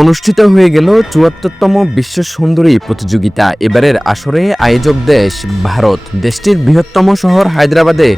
অনুষ্ঠিত হয়ে গেল চুয়াত্তরতম বিশ্ব সুন্দরী প্রতিযোগিতা। এবারের আসরে আয়োজক দেশ ভারত। দেশটির বৃহত্তম শহর হায়দ্রাবাদে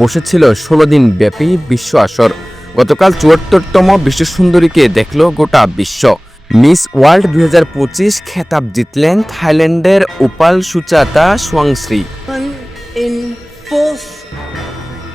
বসেছিল ষোলো দিন ব্যাপী বিশ্ব আসর। গতকাল চুয়াত্তরতম বিশ্ব সুন্দরীকে দেখল গোটা বিশ্ব। মিস ওয়ার্ল্ড দুই হাজার পঁচিশ খেতাব জিতলেন থাইল্যান্ডের উপাল সুচাতা সোয়াংশ্রী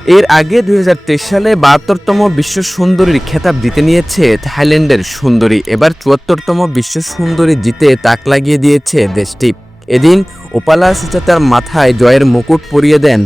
এর আগে দুই হাজার তেইশ সালে বাহাত্তরতম বিশ্ব সুন্দরীর খেতাব জিতে নিয়েছে থাইল্যান্ডের সুন্দরী। এবার চুয়াত্তরতম বিশ্ব সুন্দরী জিতে তাক লাগিয়ে দিয়েছে দেশটি। এদিন ওপালা সুচাতার মাথায় জয়ের মুকুট পরিয়ে দেন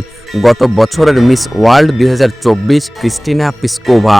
গত বছরের মিস ওয়ার্ল্ড দুই হাজার চব্বিশ ক্রিস্টিনা পিসকোভা।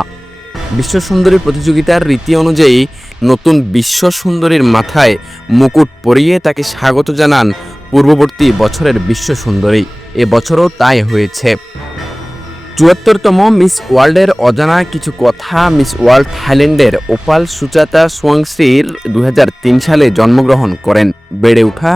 বিশ্ব সুন্দরী প্রতিযোগিতার রীতি অনুযায়ী নতুন বিশ্ব সুন্দরীর মাথায় মুকুট পরিয়ে তাকে স্বাগত জানান পূর্ববর্তী বছরের বিশ্ব সুন্দরী। এবছরও তাই হয়েছে। চুয়াত্তরতম মিস ওয়ার্ল্ডের অজানা কিছু কথা মিস ওয়ার্ল্ড থাইল্যান্ডের ওপাল সুচাতা সোয়াংশ্রীর দু সালে জন্মগ্রহণ করেন। বেড়ে ওঠা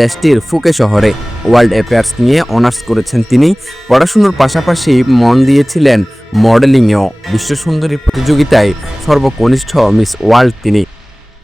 দেশটির ফুকে শহরে ওয়ার্ল্ড অ্যাফেয়ার্স নিয়ে অনার্স করেছেন তিনি। পড়াশুনোর পাশাপাশি মন দিয়েছিলেন মডেলিংয়েও। বিশ্বসুন্দরী প্রতিযোগিতায় সর্বকনিষ্ঠ মিস ওয়ার্ল্ড তিনি।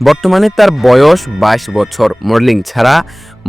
বর্তমানে তার বয়স বাইশ বছর। মডেলিং ছাড়া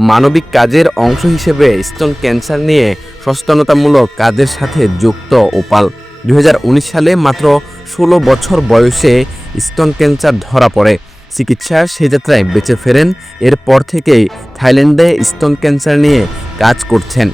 মানবিক কাজের অংশ হিসেবে স্তন ক্যান্সার নিয়ে সচেতনতামূলক কাজের সাথে যুক্ত ওপাল। দু হাজার উনিশ সালে মাত্র ষোলো বছর বয়সে স্তন ক্যান্সার ধরা পড়ে। চিকিৎসার সে যাত্রায় বেঁচে ফেরেন। এরপর থেকেই থাইল্যান্ডে স্তন ক্যান্সার নিয়ে কাজ করছেন।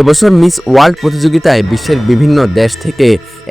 এবছর মিস ওয়ার্ল্ড প্রতিযোগিতায় বিশ্বের বিভিন্ন দেশ থেকে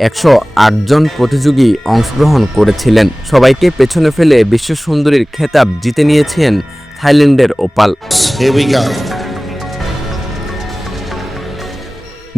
একশো আট জন প্রতিযোগী অংশগ্রহণ করেছিলেন। সবাইকে পেছনে ফেলে বিশ্ব সুন্দরীর খেতাব জিতে নিয়েছেন থাইল্যান্ডের ওপাল.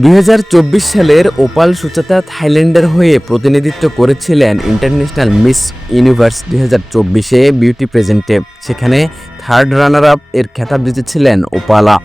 দুই সালের ওপাল সুচাতা থাইল্যান্ডের হয়ে প্রতিনিধিত্ব করেছিলেন ইন্টারন্যাশনাল মিস ইউনিভার্স দুই হাজার চব্বিশে বিউটি প্রেজেন্টে। সেখানে থার্ড রানার আপ এর খেতাব জিতেছিলেন ওপালা।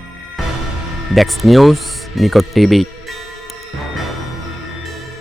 ডেক্স নিউজ নিকট টিভি